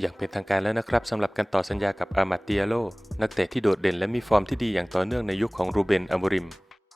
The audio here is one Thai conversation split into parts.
อย่างเป็นทางการแล้วนะครับสำหรับการต่อสัญญากับอามาติอาโลนักเตะที่โดดเด่นและมีฟอร์มที่ดีอย่างต่อเนื่องในยุคของรูเบนอ m มริม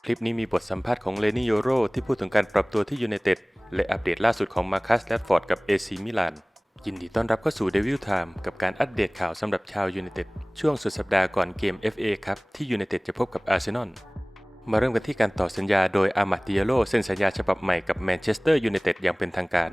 คลิปนี้มีบทสัมภาษณ์ของเลนี่โยโรที่พูดถึงการปรับตัวที่ยูไนเต็ดและอัปเดตล่าสุดของมาคัสแรดฟอร์ดกับเอซีมิลานยินดีต้อนรับเข้าสู่เดวิลไทม์กับการอัปเดตข่าวสำหรับชาวยูไนเต็ดช่วงสุดสัปดาห์ก่อนเกม FA ครับที่ยูไนเต็ดจะพบกับอาร์เซนอลมาเริ่มกันที่การต่อสัญญาโดยอามาติอาโลเซ็นสัญญาฉบับใหม่กับแมนเชสเตอร์ยูไนเต็ดอย่างเป็นทางการ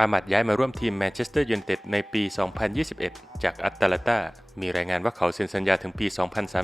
อามัดย้ายมาร่วมทีมแมนเชสเตอร์ยูไนเต็ดในปี 2021 จากอัตแลนตามีรายงานว่าเขาเซ็นสัญญาถึงปี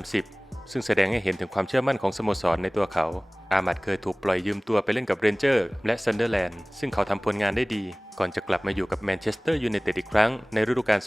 2030 ซึ่งแสดงให้เห็นถึงความเชื่อมั่นของสโมสรในตัวเขา อามัดเคยถูกปล่อยยืมตัวไปเล่นกับเรนเจอร์และซันเดอร์แลนด์ ซึ่งเขาทำผลงานได้ดี ก่อนจะกลับมาอยู่กับแมนเชสเตอร์ยูไนเต็ดอีกครั้งในฤดูกาล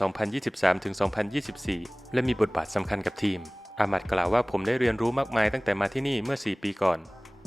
2023-2024 และมีบทบาทสำคัญกับทีม อามัดกล่าวว่าผมได้เรียนรู้มากมายตั้งแต่มาที่นี่เมื่อ 4 ปีก่อน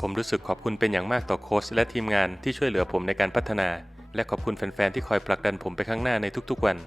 ผมรู้สึกขอบคุณเป็นอย่างมากต่อโค้ชและทีมงานที่ช่วยเหลือผมในการพัฒนา และขอบคุณแฟนๆที่คอยผลักดันผมไปข้างหน้าในทุกๆวัน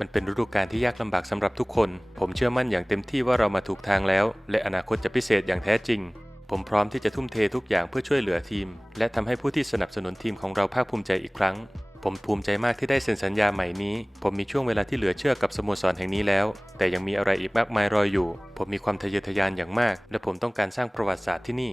มันเป็นฤดูกาลที่ยากลำบากสำหรับทุกคน ผมเชื่อมั่นอย่างเต็มที่ว่าเรามาถูกทางแล้ว และอนาคตจะพิเศษอย่างแท้จริง ผมพร้อมที่จะทุ่มเททุกอย่างเพื่อช่วยเหลือทีม และทำให้ผู้ที่สนับสนุนทีมของเราภาคภูมิใจอีกครั้งผมภูมิใจมากที่ได้เซ็นสัญญาใหม่นี้ ผมมีช่วงเวลาที่เหลือเชื่อกับสโมสรแห่งนี้แล้ว แต่ยังมีอะไรอีกมากมายรออยู่ ผมมีความทะเยอทะยานอย่างมาก และผมต้องการสร้างประวัติศาสตร์ที่นี่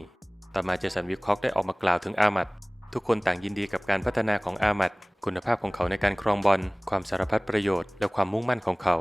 ต่อมาเจสันวิคคอกได้ออกมากล่าวถึงอามัด ทุกคนต่างยินดีกับการพัฒนาของอามัด คุณภาพของเขาในการครองบอล ความสารพัดประโยชน์ และความมุ่งมั่นของเขา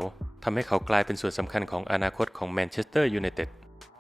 ทำให้เขากลายเป็นส่วนสำคัญของอนาคตของแมนเชสเตอร์ยูไนเต็ด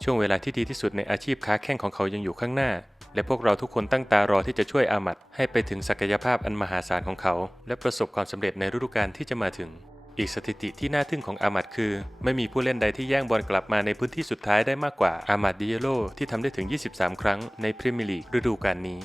ช่วงเวลาที่ดีที่สุดในอาชีพค้าแข่งของเขายังอยู่ข้างหน้า และพวกเราทุกคนตั้งตารอที่จะช่วยอามัด ให้ไปถึงศักยภาพอันมหาศาลของเขา และประสบความสำเร็จในฤดูกาลที่จะมาถึง อีกสถิติที่น่าทึ่งของอามัดคือ ไม่มีผู้เล่นใดที่แย่งบอลกลับมาในพื้นที่สุดท้ายได้มากกว่าอามัดดิเยโลที่ทำได้ถึง 23 ครั้งในพรีเมียร์ลีกฤดูกาลนี้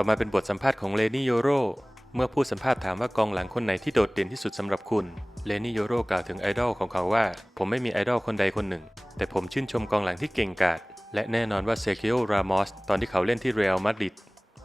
ต่อมาเป็นบทสัมภาษณ์ของเลนี่โยโรเมื่อผู้สัมภาษณ์ถามว่ากองหลังคนไหนที่โดดเด่นที่สุดสำหรับคุณ เลนี่โยโรกล่าวถึงไอดอลของเขาว่า ผมไม่มีไอดอลคนใดคนหนึ่ง แต่ผมชื่นชมกองหลังที่เก่งกาจและแน่นอนว่าเซคิโอรามอสตอนที่เขาเล่นที่เรอัลมาดริด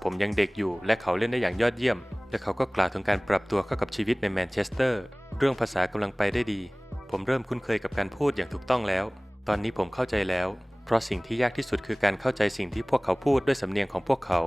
ผมยังเด็กอยู่และเขาเล่นได้อย่างยอดเยี่ยม และเขาก็กล่าวถึงการปรับตัวเข้ากับชีวิตในแมนเชสเตอร์ เรื่องภาษากำลังไปได้ดี ผมเริ่มคุ้นเคยกับการพูดอย่างถูกต้องแล้ว ตอนนี้ผมเข้าใจแล้ว เพราะสิ่งที่ยากที่สุดคือการเข้าใจสิ่งที่พวกเขาพูดด้วยสำเนียงของพวกเขา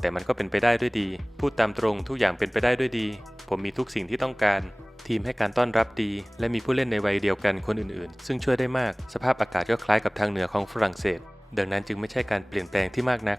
แต่มันก็เป็นไปได้ด้วยดี พูดตามตรงทุกอย่างเป็นไปได้ด้วยดี ผมมีทุกสิ่งที่ต้องการ ทีมให้การต้อนรับดี และมีผู้เล่นในวัยเดียวกันคนอื่นๆ ซึ่งช่วยได้มาก สภาพอากาศก็คล้ายกับทางเหนือของฝรั่งเศส ดังนั้นจึงไม่ใช่การเปลี่ยนแปลงที่มากนัก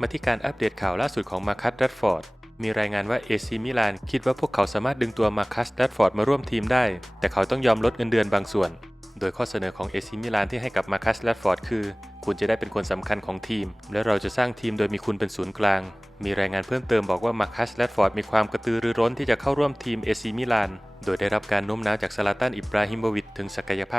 มาที่การอัปเดตข่าวล่าสุดของมาคัสแรดฟอร์ด มีรายงานว่าเอซีมิลานคิดว่าพวกเขาสามารถดึงตัวมาคัสแรดฟอร์ดมาร่วมทีมได้ แต่เขาต้องยอมลดเงินเดือนบางส่วน โดยข้อเสนอของเอซีมิลานที่ให้กับมาคัสแรดฟอร์ดคือ คุณจะได้เป็นคนสำคัญของทีม และเราจะสร้างทีมโดยมีคุณเป็นศูนย์กลาง มีรายงานเพิ่มเติมบอกว่ามาคัสแรดฟอร์ดมีความกระตือรือร้นที่จะเข้าร่วมทีมเอซีมิลาน โดยได้รับการโน้มน้าวจากซาลาตันอิบราฮิโมวิชถึงศักยภา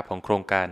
พของโครงการ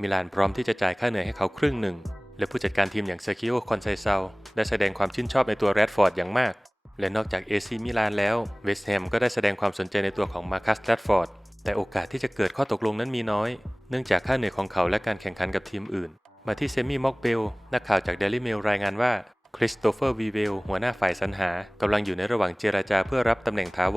มิลานพร้อมที่จะจ่ายค่าเหนื่อยให้เขาครึ่งหนึ่ง และผู้จัดการทีมอย่างเซคิโอคอนไซเซาได้แสดงความชื่นชอบในตัวแรดฟอร์ดอย่างมากและนอกจากเอซีมิลานแล้ว เวสต์แฮมก็ได้แสดงความสนใจในตัวของมาคัสแรดฟอร์ด แต่โอกาสที่จะเกิดข้อตกลงนั้นมีน้อย เนื่องจากค่าเหนื่อยของเขาและการแข่งขันกับทีมอื่น มาที่เซมี่ม็อกเบล นักข่าวจากเดลิเมลรายงานว่าคริสโตเฟอร์วีเวลหัวหน้าฝ่ายสรรหากำลังอยู่ในระหว่างเจราจาเพื่อรับตำแหน่งถาว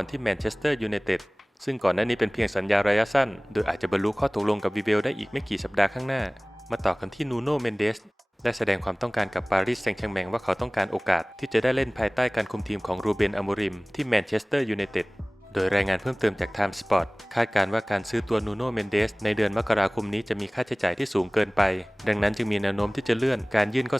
รที่แมนเชสเตอร์ยูไนเต็ดซึ่งก่อนหน้านี้เป็นเพียงสัญญาระยะสั้น โดยอาจจะบรรลุข้อตกลงกับวีเวลได้อีกไม่กี่สัปดาห์ข้างหน้า มาต่อกันที่นูโน่เมนเดสได้แสดงความต้องการกับปารีสแซงต์แชร์แมงว่าเขาต้องการโอกาสที่จะได้เล่นภายใต้การคุมทีมของรูเบนอ m มริมที่แมนเชสเตอร์ยูไนเต็ด โดยรายงานเพิ่มเติมจาก Time Spot คาดการว่าการซื้อตัวนูโน่เมนเดสในเดือนมกราคมนี้จะมีค่าใช้จ่ายที่สูงเกินไป ดังนั้นจึงมีแนวโน้มที่จะเลื่อนการยื่นข้อ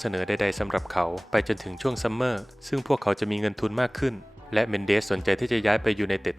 เสนอใดๆสำหรับเขา ไปจนถึงช่วงซัมเมอร์ซึ่งพวกเขาจะมีเงินทุนมากขึ้น และเมนเดสสนใจที่จะย้ายไปยูไนเต็ด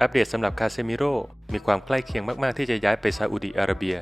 อัปเดตสำหรับคาเซมิโร่มีความใกล้เคียงมากๆที่จะย้ายไปซาอุดิอาระเบีย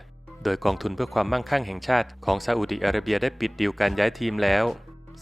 โดยกองทุนเพื่อความมั่งคั่งแห่งชาติของซาอุดิอาระเบียได้ปิดดีลการย้ายทีมแล้ว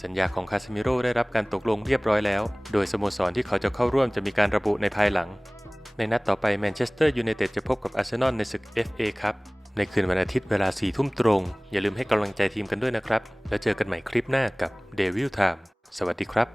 สัญญาของคาเซมิโร่ได้รับการตกลงเรียบร้อยแล้ว โดยสโมสรที่เขาจะเข้าร่วมจะมีการระบุในภายหลัง ในนัดต่อไปแมนเชสเตอร์ยูไนเต็ดจะพบกับอาร์เซนอลในศึก FA ครับ ในคืนวันอาทิตย์เวลา4ทุ่มตรง อย่าลืมให้กำลังใจทีมกันด้วยนะครับ แล้วเจอกันใหม่คลิปหน้ากับ Devil Time สวัสดีครับ